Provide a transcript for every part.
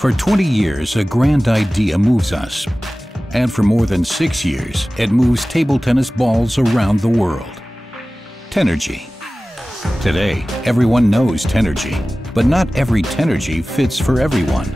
For 20 years, a grand idea moves us. And for more than six years, it moves table tennis balls around the world. Tenergy. Today, everyone knows Tenergy, but not every Tenergy fits for everyone.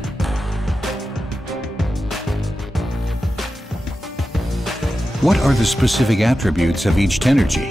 What are the specific attributes of each Tenergy?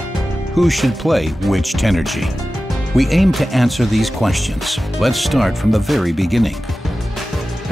Who should play which Tenergy? We aim to answer these questions. Let's start from the very beginning.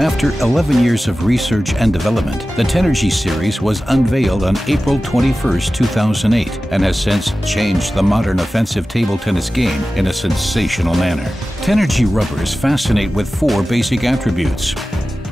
After 11 years of research and development, the Tenergy series was unveiled on April 21, 2008, and has since changed the modern offensive table tennis game in a sensational manner. Tenergy rubbers fascinate with four basic attributes.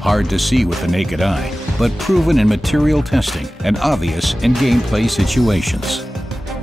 Hard to see with the naked eye, but proven in material testing and obvious in gameplay situations.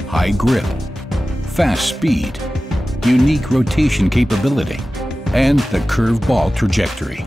High grip, fast speed, unique rotation capability, and the curved ball trajectory.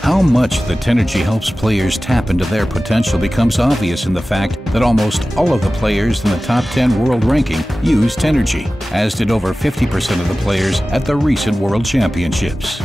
How much the Tenergy helps players tap into their potential becomes obvious in the fact that almost all of the players in the top 10 world ranking use Tenergy, as did over 50% of the players at the recent World Championships.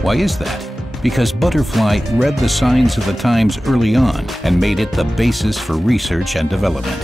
Why is that? Because Butterfly read the signs of the times early on and made it the basis for research and development.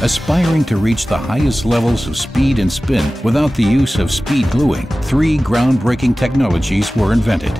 Aspiring to reach the highest levels of speed and spin without the use of speed gluing, three groundbreaking technologies were invented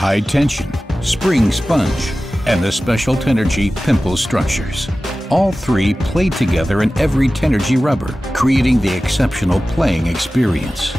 high tension, spring sponge, and the special Tenergy pimple structures. All three play together in every Tenergy rubber, creating the exceptional playing experience.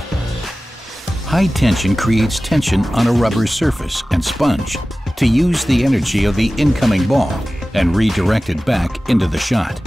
High tension creates tension on a rubber surface and sponge to use the energy of the incoming ball and redirect it back into the shot.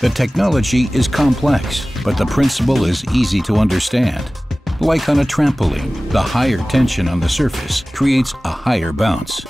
The technology is complex, but the principle is easy to understand. Like on a trampoline, the higher tension on the surface creates a higher bounce.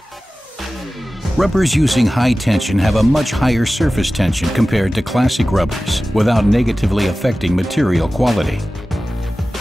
Rubbers using high tension have a much higher surface tension compared to classic rubbers without negatively affecting material quality.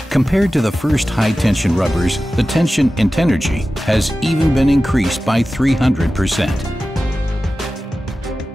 Compared to the first high tension rubbers, the tension in Tenergy has even been increased by 300%.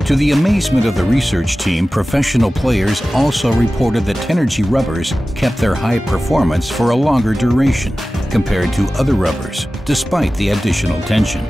To the amazement of the research team, professional players also reported that Tenergy rubbers kept their high performance for a longer duration compared to other rubbers, despite the additional tension.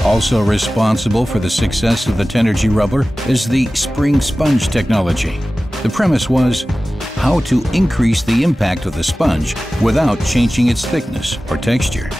Also responsible for the success of the Tenergy rubber is the spring sponge technology. The premise was how to increase the impact of the sponge without changing its thickness or texture.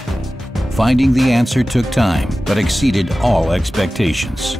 Finding the answer took time, but exceeded all expectations.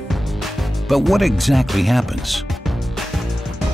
But what exactly happens?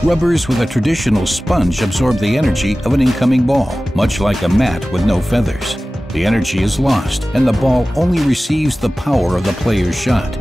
Rubbers with a traditional sponge absorb the energy of an incoming ball, much like a mat with no feathers. The energy is lost, and the ball only receives the power of the player's shot.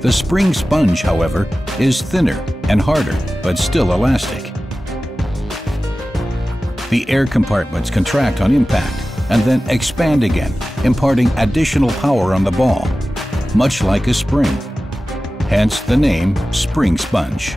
The spring sponge, however, is thinner and harder, but still elastic. The air compartments contract on impact, and then expand again, imparting additional power on the ball, much like a spring. Hence the name Spring Sponge.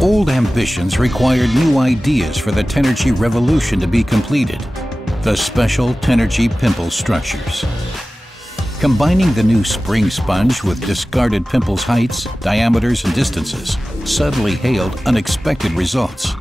Old ambitions required new ideas for the Tenergy revolution to be completed. The special Tenergy pimple structures. Combining the new spring sponge with discarded pimples heights, diameters, and distances suddenly hailed unexpected results.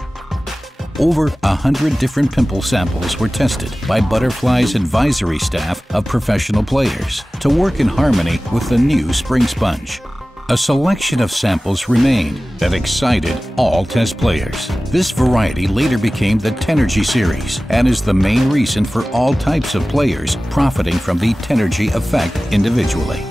Over a hundred different pimple samples were tested by Butterfly's advisory staff of professional players to work in harmony with the new spring sponge. A selection of samples remained that excited all test players. This variety later became the Tenergy series and is the main reason for all types of players profiting from the Tenergy effect individually.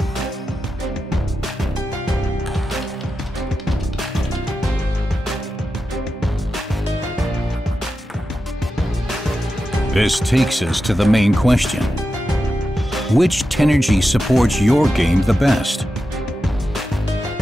This takes us to the main question. Which Tenergy supports your game the best?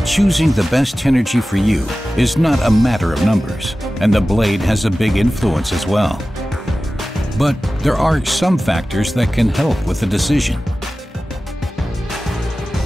Choosing the best Tenergy for you is not a matter of numbers, and the blade has a big influence as well. But there are some factors that can help with the decision.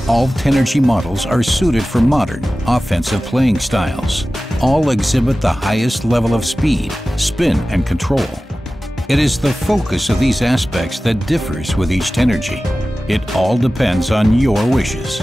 All Tenergy models are suited for modern, offensive playing styles. All exhibit the highest level of speed, spin, and control. It is the focus of these aspects that differs with each Tenergy. It all depends on your wishes.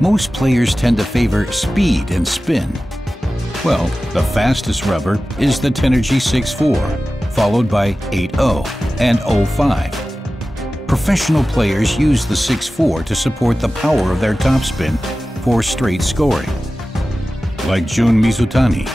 Most players tend to favor speed and spin. Well, the fastest rubber is the Tenergy 6.4, followed by 8-0 and 0-5. Professional players use the 6-4 to support the power of their topspin for straight scoring, like Jun Mizutani,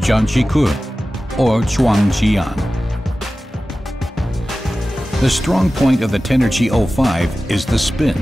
Zhang Jike, or Chuang Jian. The strong point of the Tenergy 05 is the spin.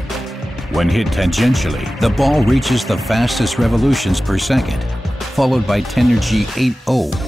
When hit tangentially, the ball reaches the fastest revolutions per second, followed by Tenergy 80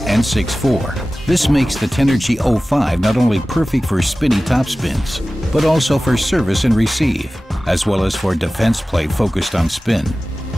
and 6.4. This makes the Tenergy 05 not only perfect for spinny topspins, but also for service and receive, as well as for defense play focused on spin.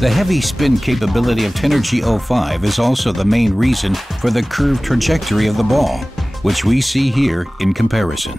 The heavy spin capability of Tenergy 05 is also the main reason for the curved trajectory of the ball, which we see here in comparison.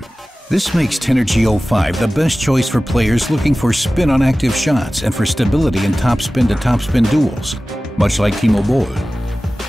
This makes Tenergy 05 the best choice for players looking for spin on active shots and for stability in topspin to topspin duels, much like Timo Boll,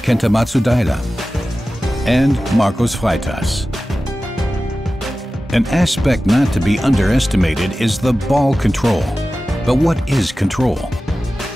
Kenta Matsudaira, and Marcos Freitas. An aspect not to be underestimated is the ball control. But what is control?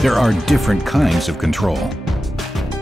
There are different kinds of control.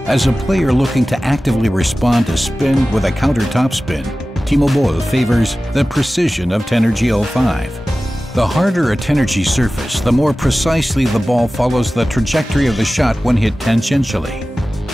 As a player looking to actively respond to spin with a counter topspin, Timo Boll favors the precision of Tenergy 05. The harder a Tenergy surface, the more precisely the ball follows the trajectory of the shot when hit tangentially.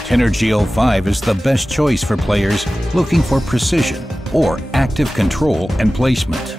Tenergy 05 is the best choice for players looking for precision or active control and placement.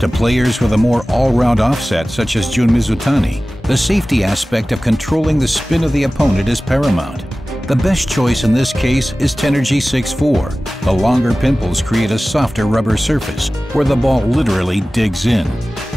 To players with a more all-round offset such as Jun Mizutani, the safety aspect of controlling the spin of the opponent is paramount. The best choice in this case is Tenergy 6-4. The longer pimples create a softer rubber surface where the ball literally digs in.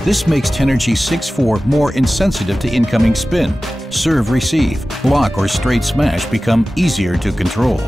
This makes Tenergy 6-4 more insensitive to incoming spin. Serve receive, block or straight smash become easier to control.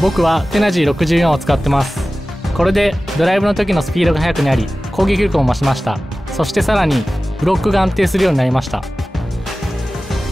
僕はテナジー64を使ってますこれでドライブの時のスピードが速くなり攻撃力も増しましたそしてさらにブロックが安定するようになりました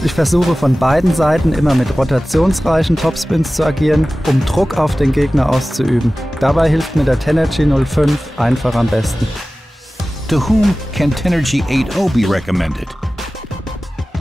Ich versuche von beiden Seiten immer mit rotationsreichen Topspins zu agieren, um Druck auf den Gegner auszuüben. Dabei hilft mir der Tenergy 05 einfach am besten. To whom can Tenergy 8.0 be recommended?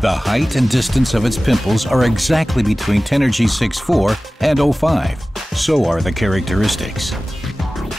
The height and distance of its pimples are exactly between Tenergy 6.4 and 05. So are the characteristics.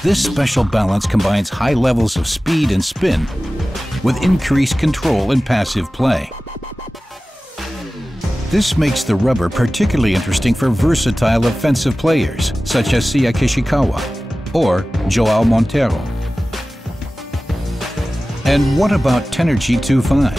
This special balance combines high levels of speed and spin with increased control and passive play. This makes the rubber particularly interesting for versatile offensive players such as Seiya Kishikawa or Joao Monteiro. And what about Tenergy 25?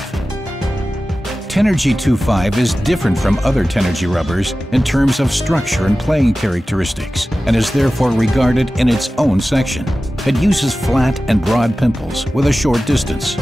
Tenergy 25 is different from other Tenergy rubbers in terms of structure and playing characteristics, and is therefore regarded in its own section. It uses flat and broad pimples with a short distance.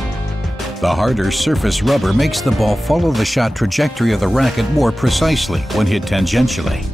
The harder surface rubber makes the ball follow the shot trajectory of the racket more precisely when hit tangentially.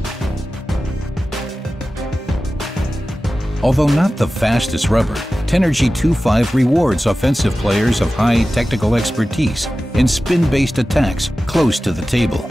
Although not the fastest rubber, Tenergy 25 rewards offensive players of high technical expertise in spin-based attacks close to the table.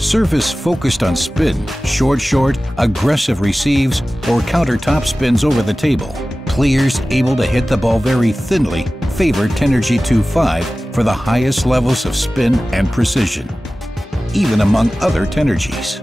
Service focused on spin, short short, aggressive receives, or counter top spins over the table. Players able to hit the ball very thinly favor Tenergy 25 for the highest levels of spin and precision, even among other Tenergies.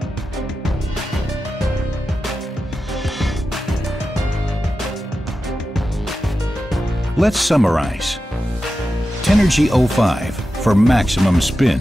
Let's summarize. Tenergy 05 for maximum spin.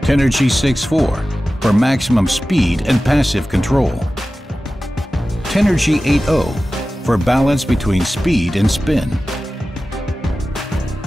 Tenergy 64 for maximum speed and passive control. Tenergy 80 for balance between speed and spin.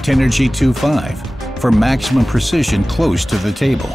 Tenergy 25 for maximum precision close to the table.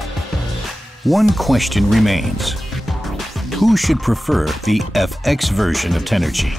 One question remains. Who should prefer the FX version of Tenergy?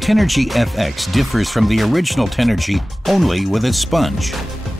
Tenergy FX differs from the original Tenergy only with its sponge.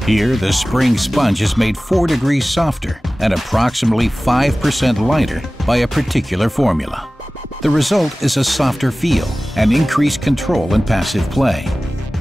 Here, the spring sponge is made 4 degrees softer and approximately 5% lighter by a particular formula. The result is a softer feel and increased control in passive play.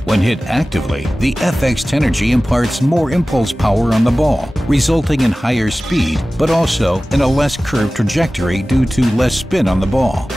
When hit actively, the FX Tenergy imparts more impulse power on the ball, resulting in higher speed, but also in a less curved trajectory due to less spin on the ball.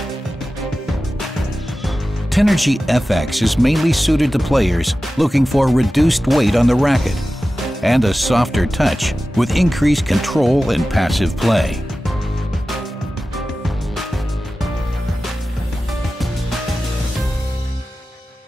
Tenergy FX is mainly suited to players looking for reduced weight on the racket and a softer touch with increased control and passive play.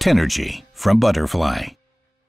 Tenergy from Butterfly.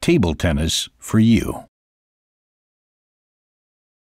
Table tennis for you.